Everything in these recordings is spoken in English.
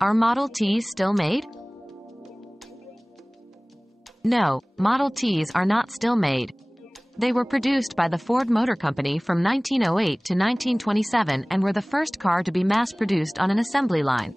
Are Model Ts still made? No, Model Ts are not still made. They were produced by the Ford Motor Company from 1908 to 1927 and were the first car to be mass-produced on an assembly line.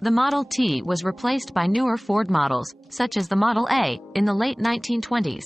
The Model T was replaced by newer Ford models, such as the Model A, in the late 1920s.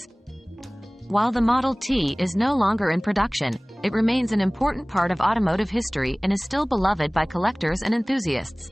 While the Model T is no longer in production, it remains an important part of automotive history and is still beloved by collectors and enthusiasts.